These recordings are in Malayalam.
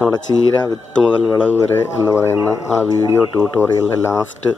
നമ്മുടെ ചീര വിത്ത് മുതൽ വിളവ് വരെ എന്ന് പറയുന്ന ആ വീഡിയോ ട്യൂട്ടോറിയലിന്റെ ലാസ്റ്റ്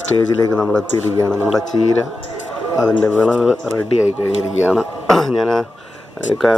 സ്റ്റേജിലേക്ക് നമ്മൾ എത്തിയിരിക്കുകയാണ്. നമ്മുടെ ചീര അതിന്റെ വിളവ് റെഡി ആയി കഴിഞ്ഞിരിക്കുകയാണ്. ഞാൻ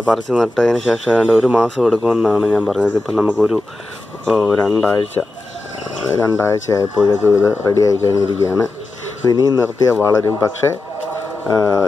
പറിച്ച് നട്ടതിന് ശേഷം ഏതാണ്ട് ഒരു മാസം എടുക്കുമെന്നാണ് ഞാൻ പറഞ്ഞത്. ഇപ്പം നമുക്കൊരു രണ്ടാഴ്ച രണ്ടാഴ്ച ആയപ്പോഴേക്കും ഇത് റെഡി ആയി കഴിഞ്ഞിരിക്കുകയാണ്. ഇനിയും നിർത്തിയാൽ വളരും. പക്ഷേ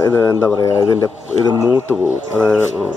ഇത് എന്താ പറയുക ഇതിന്റെ ഇത് മൂത്ത് പോകും. അത്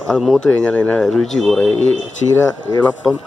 അത് മൂത്ത് കഴിഞ്ഞാൽ അതിന്റെ രുചി കുറയും ഈ ചീര ഇളപ്പം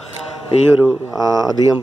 ഈ ഒരു അധികം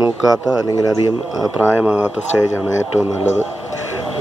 മൂക്കാത്ത അല്ലെങ്കിൽ അധികം പ്രായമാകാത്ത സ്റ്റേജാണ് ഏറ്റവും നല്ലത്.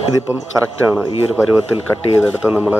ഇതിപ്പം കറക്റ്റാണ് ഈ ഒരു പരുവത്തിൽ കട്ട് ചെയ്തെടുത്ത് നമ്മൾ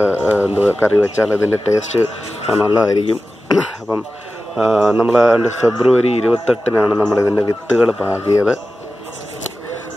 എന്തുവാ കറി വെച്ചാൽ അതിന്റെ ടേസ്റ്റ് നല്ലതായിരിക്കും. അപ്പം നമ്മൾ ഫെബ്രുവരി ഇരുപത്തെട്ടിനാണ് നമ്മളിതിന്റെ വിത്തുകൾ പാകിയത്.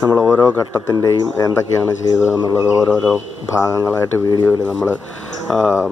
നമ്മൾ ഓരോ ഘട്ടത്തിന്റെയും എന്തൊക്കെയാണ് ചെയ്തത് എന്നുള്ളത് ഓരോരോ ഭാഗങ്ങളായിട്ട് വീഡിയോയിൽ നമ്മൾ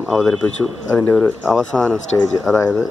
അവതരിപ്പിച്ചു. അതിന്റെ ഒരു അവസാന സ്റ്റേജ് അതായത്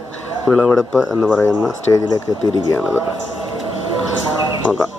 വിളവെടുപ്പ് എന്ന് പറയുന്ന സ്റ്റേജിലേക്ക് എത്തിയിരിക്കുകയാണത് നോക്കാം.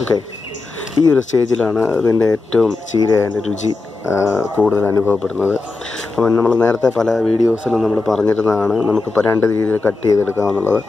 ഓക്കെ. ഈ ഒരു സ്റ്റേജിലാണ് ഇതിന്റെ ഏറ്റവും ചീര അതിന്റെ രുചി കൂടുതൽ അനുഭവപ്പെടുന്നത്. അപ്പം നമ്മൾ നേരത്തെ പല വീഡിയോസിലും നമ്മൾ പറഞ്ഞിരുന്നതാണ് നമുക്കിപ്പോൾ രണ്ട് രീതിയിൽ കട്ട് ചെയ്തെടുക്കാമെന്നുള്ളത്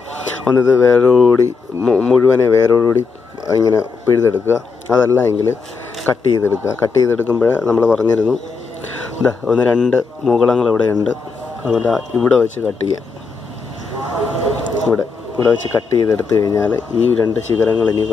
ഒന്നിത് വേരോടുകൂടി മു- മുഴുവനെ വേരോടുകൂടി ഇങ്ങനെ പിഴുതെടുക്കുക. അതല്ല എങ്കിൽ കട്ട് ചെയ്തെടുക്കുക. കട്ട് ചെയ്തെടുക്കുമ്പോൾ നമ്മൾ പറഞ്ഞിരുന്നു ഇതാ ഒന്ന് രണ്ട് മുകളങ്ങൾ ഇവിടെ ഉണ്ട് അതുകൊണ്ട് ഇവിടെ വെച്ച് കട്ട് ചെയ്യാം. ഇവിടെ ഇവിടെ വെച്ച് കട്ട് ചെയ്തെടുത്ത് കഴിഞ്ഞാൽ ഈ രണ്ട് ശിഖരങ്ങൾ ഇനി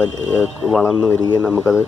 വളർന്നു വരികയും നമുക്കത്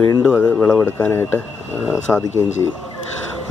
വീണ്ടും അത് വിളവെടുക്കാനായിട്ട് സാധിക്കുകയും ചെയ്യും.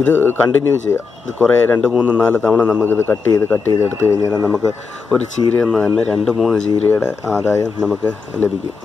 ഇത് കണ്ടിന്യൂ ചെയ്യാം. ഇത് കുറേ രണ്ട് മൂന്ന് നാല് തവണ നമുക്കിത് കട്ട് ചെയ്ത് കട്ട് ചെയ്ത് എടുത്തു കഴിഞ്ഞാൽ നമുക്ക് ഒരു ചീരയിൽ നിന്ന് തന്നെ രണ്ട് മൂന്ന് ചീരയുടെ ആദായം നമുക്ക് ലഭിക്കും.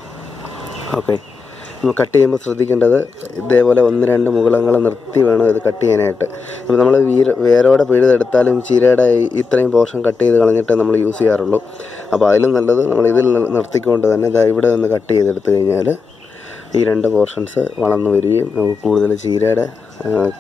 ഓക്കെ. നമ്മൾ കട്ട് ചെയ്യുമ്പോൾ ശ്രദ്ധിക്കേണ്ടത് ഇതേപോലെ ഒന്ന് രണ്ട് മുകളങ്ങൾ നിർത്തി വേണം ഇത് കട്ട് ചെയ്യാനായിട്ട്. അപ്പോൾ നമ്മൾ വീര വേരോടെ പിഴുതെടുത്താലും ചീരയുടെ ഇത്രയും പോർഷൻ കട്ട് ചെയ്ത് കളഞ്ഞിട്ട് നമ്മൾ യൂസ് ചെയ്യാറുള്ളൂ. അപ്പോൾ അതിലും നല്ലത് നമ്മൾ ഇതിൽ നിർത്തിക്കൊണ്ട് തന്നെ ദാ ഇവിടെ നിന്ന് കട്ട് ചെയ്തെടുത്ത് കഴിഞ്ഞാൽ ഈ രണ്ട് പോർഷൻസ് വളർന്നു വരികയും നമുക്ക് കൂടുതൽ ചീരയുടെ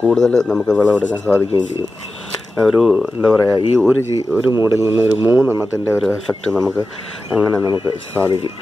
കൂടുതൽ നമുക്ക് വിളവെടുക്കാൻ സാധിക്കുകയും ചെയ്യും. ഒരു എന്താ പറയുക ഈ ഒരു ഒരു മൂടിൽ നിന്ന് ഒരു മൂന്നെണ്ണത്തിന്റെ ഒരു എഫക്റ്റ് നമുക്ക് അങ്ങനെ നമുക്ക് സാധിക്കും.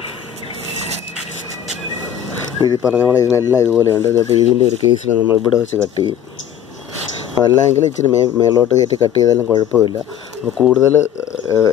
ഇത് പറഞ്ഞ പോലെ ഇതിനെല്ലാം ഇതുപോലെയുണ്ട്. അപ്പോൾ ഇതിന്റെ ഒരു കേസിൽ നമ്മൾ ഇവിടെ വെച്ച് കട്ട് ചെയ്യും. അതല്ലെങ്കിൽ ഇച്ചിരി മേ മേലോട്ട് കയറ്റി കട്ട് ചെയ്താലും കുഴപ്പമില്ല. അപ്പോൾ കൂടുതൽ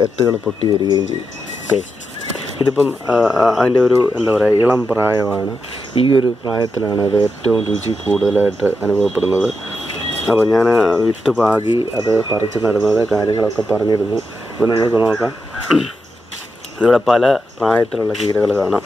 എട്ടുകൾ പൊട്ടി വരികയും ചെയ്യും. ഓക്കെ ഇതിപ്പം അതിന്റെ ഒരു എന്താ പറയുക ഇളം പ്രായമാണ്. ഈ ഒരു പ്രായത്തിലാണ് അത് ഏറ്റവും രുചി കൂടുതലായിട്ട് അനുഭവപ്പെടുന്നത്. അപ്പോൾ ഞാൻ വിത്ത് പാകി അത് പറിച്ച് നടുന്നത് കാര്യങ്ങളൊക്കെ പറഞ്ഞിരുന്നു. അപ്പോൾ നിങ്ങൾക്ക് നോക്കാം. ഇവിടെ പല പ്രായത്തിലുള്ള കീരകൾ കാണാം.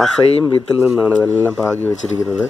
ആ സെയിം വിത്തിൽ നിന്നാണ് ഇതെല്ലാം പാകി വെച്ചിരിക്കുന്നത്.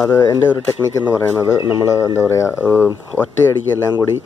അത് എന്റെ ഒരു ടെക്നിക്ക് എന്ന് പറയുന്നത് നമ്മൾ എന്താ പറയുക ഒറ്റയടിക്ക് എല്ലാം കൂടി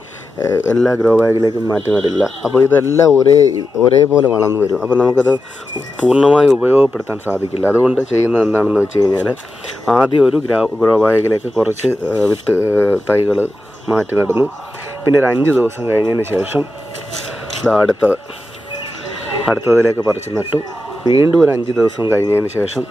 എല്ലാ ഗ്രോ ബാഗിലേക്കും മാറ്റി നടില്ല അപ്പോൾ ഇതെല്ലാം ഒരേ ഒരേപോലെ വളർന്നു വരും. അപ്പോൾ നമുക്കത് പൂർണമായും ഉപയോഗപ്പെടുത്താൻ സാധിക്കില്ല. അതുകൊണ്ട് ചെയ്യുന്നത് എന്താണെന്ന് വെച്ച് കഴിഞ്ഞാൽ ആദ്യം ഒരു ഗ്രോ ഗ്രോ ബാഗിലേക്ക് കുറച്ച് വിത്ത് തൈകൾ മാറ്റി നടന്നു. പിന്നെ ഒരു അഞ്ച് ദിവസം കഴിഞ്ഞതിന് ശേഷം ഇതാ അടുത്തത്. അടുത്തതിലേക്ക് പറിച്ച് നട്ടു. വീണ്ടും ഒരു അഞ്ച് ദിവസം കഴിഞ്ഞതിന് ശേഷം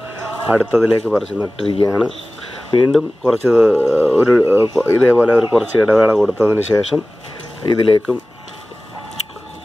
അടുത്തതിലേക്ക് പറിച്ച് നട്ടിരിക്കുകയാണ്. വീണ്ടും കുറച്ച് ഒരു ഇതേപോലെ ഒരു കുറച്ച് ഇടവേള കൊടുത്തതിന് ശേഷം ഇതിലേക്കും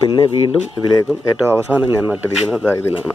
പിന്നെ വീണ്ടും ഇതിലേക്കും ഏറ്റവും അവസാനം ഞാൻ നട്ടിരിക്കുന്നത് ഇതിലാണ്.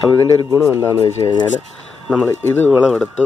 അപ്പോൾ ഇതിന്റെ ഒരു ഗുണം എന്താണെന്ന് വെച്ച് കഴിഞ്ഞാൽ നമ്മൾ ഇത് വിളവെടുത്ത്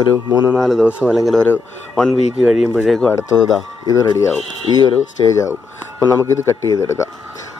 ഒരു മൂന്ന് നാല് ദിവസം അല്ലെങ്കിൽ ഒരു വൺ വീക്ക് കഴിയുമ്പോഴേക്കും അടുത്തത് ഇതാ റെഡിയാവും ഈ ഒരു സ്റ്റേജ് ആവും. അപ്പോൾ നമുക്കിത് കട്ട് ചെയ്തെടുക്കാം.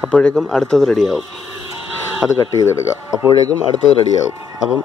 അപ്പോഴേക്കും അടുത്തത് റെഡിയാവും അത് കട്ട് ചെയ്തെടുക്കുക. അപ്പോഴേക്കും അടുത്തത് റെഡിയാകും. അപ്പം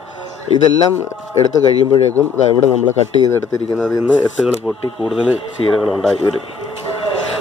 ഇതെല്ലാം എടുത്ത് കഴിയുമ്പോഴേക്കും ഇവിടെ നമ്മൾ കട്ട് ചെയ്തെടുത്തിരിക്കുന്നതിൽ നിന്ന് എത്തുകൾ പൊട്ടി കൂടുതൽ ചീരകൾ ഉണ്ടായി വരും.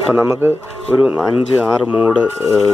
അപ്പം നമുക്ക് ഒരു അഞ്ച് ആറ് മൂട്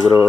ഗ്രോ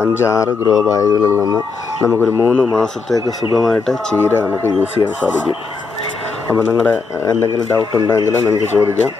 അഞ്ച് ആറ് ഗ്രോ ബാഗുകളിൽ നിന്ന് നമുക്കൊരു മൂന്ന് മാസത്തേക്ക് സുഖമായിട്ട് ചീര നമുക്ക് യൂസ് ചെയ്യാൻ സാധിക്കും. അപ്പം നിങ്ങളുടെ എന്തെങ്കിലും ഡൗട്ട് ഉണ്ടെങ്കിൽ നിങ്ങൾക്ക് ചോദിക്കാം.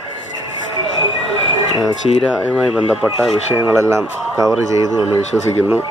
ചീരയുമായി ബന്ധപ്പെട്ട വിഷയങ്ങളെല്ലാം കവർ ചെയ്തു എന്ന് വിശ്വസിക്കുന്നു.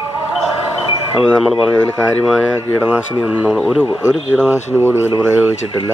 അപ്പോൾ നമ്മൾ പറഞ്ഞു ഇതിൽ കാര്യമായ കീടനാശിനി ഒന്നും നമ്മൾ ഒരു ഒരു കീടനാശിനി പോലും ഇതിൽ പ്രയോഗിച്ചിട്ടില്ല.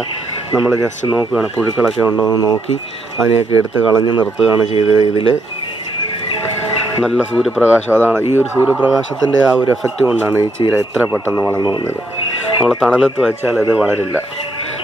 നമ്മൾ ജസ്റ്റ് നോക്കുകയാണ് പുഴുക്കളൊക്കെ ഉണ്ടോ എന്ന് നോക്കി അതിനെയൊക്കെ എടുത്ത് കളഞ്ഞ് നിർത്തുകയാണ് ചെയ്തത് ഇതിൽ നല്ല സൂര്യപ്രകാശം അതാണ് ഈ ഒരു സൂര്യപ്രകാശത്തിന്റെ ആ ഒരു എഫക്റ്റ് കൊണ്ടാണ് ഈ ചീര എത്ര പെട്ടെന്ന് വളർന്നു വന്നത്. നമ്മൾ തണലത്ത് വെച്ചാൽ അത് വളരില്ല.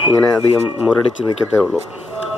ഇങ്ങനെ അധികം മുരടിച്ച് നിൽക്കത്തേ ഉള്ളൂ.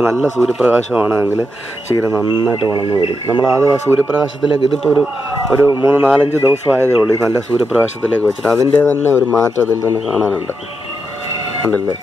നല്ല സൂര്യപ്രകാശമാണെങ്കിൽ ചീര നന്നായിട്ട് വളർന്നു വരും. നമ്മൾ ആദ്യം ആ സൂര്യപ്രകാശത്തിലേക്ക് ഇതിപ്പോൾ ഒരു ഒരു മൂന്ന് നാലഞ്ച് ദിവസമായതേ ഉള്ളൂ ഈ നല്ല സൂര്യപ്രകാശത്തിലേക്ക് വെച്ചിട്ട്. അതിന്റെ തന്നെ ഒരു മാറ്റം അതിൽ തന്നെ കാണാനുണ്ട്. ഉണ്ടല്ലേ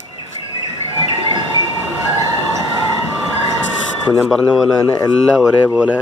അപ്പോൾ ഞാൻ പറഞ്ഞ പോലെ തന്നെ എല്ലാം ഒരേപോലെ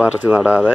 പറിച്ച് നടാതെ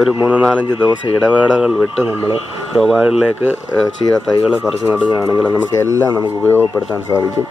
ഒരു മൂന്ന് നാലഞ്ച് ദിവസം ഇടവേളകൾ വിട്ട് നമ്മൾ രോഗാളിലേക്ക് ചീര തൈകൾ പറിച്ച് നടുകയാണെങ്കിൽ നമുക്ക് എല്ലാം നമുക്ക് ഉപയോഗപ്പെടുത്താൻ സാധിക്കും.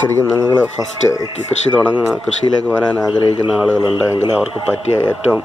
ശരിക്കും നിങ്ങൾ ഫസ്റ്റ് കൃഷി തുടങ്ങുക കൃഷിയിലേക്ക് വരാൻ ആഗ്രഹിക്കുന്ന ആളുകളുണ്ടെങ്കിൽ അവർക്ക് പറ്റിയ ഏറ്റവും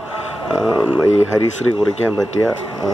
ഈ ഹരിശ്രീ കുറിക്കാൻ പറ്റിയ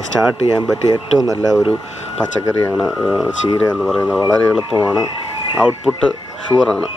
സ്റ്റാർട്ട് ചെയ്യാൻ പറ്റിയ ഏറ്റവും നല്ല ഒരു പച്ചക്കറിയാണ് ചീര എന്ന് പറയുന്നത്. വളരെ എളുപ്പമാണ്. ഔട്ട്പുട്ട് ഷുവറാണ്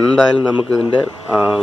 എന്തായാലും നമുക്കിതിന്റെ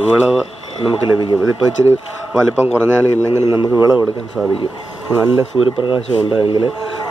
വിളവ് നമുക്ക് ലഭിക്കും. ഇതിപ്പോൾ ഇച്ചിരി വലിപ്പം കുറഞ്ഞാലും ഇല്ലെങ്കിലും നമുക്ക് വിളവെടുക്കാൻ സാധിക്കും. നല്ല സൂര്യപ്രകാശം ഉണ്ടെങ്കിൽ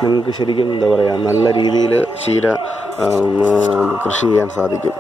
നിങ്ങൾക്ക് ശരിക്കും എന്താ പറയുക നല്ല രീതിയിൽ ചീര കൃഷി ചെയ്യാൻ സാധിക്കും.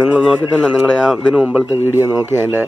നിങ്ങൾ നോക്കി തന്നെ നിങ്ങളെ ആ ഇതിനു മുമ്പത്തെ വീഡിയോ നോക്കി അതിന്റെ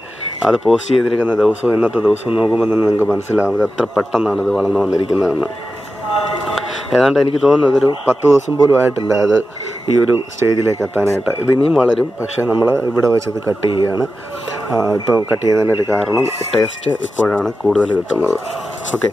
അത് പോസ്റ്റ് ചെയ്തിരിക്കുന്ന ദിവസവും ഇന്നത്തെ ദിവസവും നോക്കുമ്പോൾ തന്നെ നിങ്ങൾക്ക് മനസ്സിലാവും എത്ര പെട്ടെന്നാണ് ഇത് വളർന്നു വന്നിരിക്കുന്നതെന്ന്. ഏതാണ്ട് എനിക്ക് തോന്നുന്നത് ഒരു പത്ത് ദിവസം പോലും ആയിട്ടില്ല അത് ഈ ഒരു സ്റ്റേജിലേക്ക് എത്താനായിട്ട്. ഇത് ഇനിയും വളരും പക്ഷേ നമ്മൾ ഇവിടെ വെച്ചത് കട്ട് ചെയ്യുകയാണ്. ഇപ്പോൾ കട്ട് ചെയ്യുന്നതിന്റെ ഒരു കാരണം ടേസ്റ്റ് ഇപ്പോഴാണ് കൂടുതൽ കിട്ടുന്നത്. Okay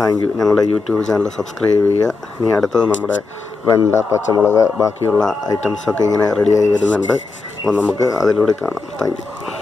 thank you. ഞങ്ങളുടെ യൂട്യൂബ് ചാനൽ സബ്സ്ക്രൈബ് ചെയ്യുക. ഇനി അടുത്തത് നമ്മുടെ വെണ്ട പച്ചമുളക് ബാക്കിയുള്ള ഐറ്റംസൊക്കെ ഇങ്ങനെ റെഡിയായി വരുന്നുണ്ട്. അപ്പോൾ നമുക്ക് അതിലൂടെ കാണാം. താങ്ക്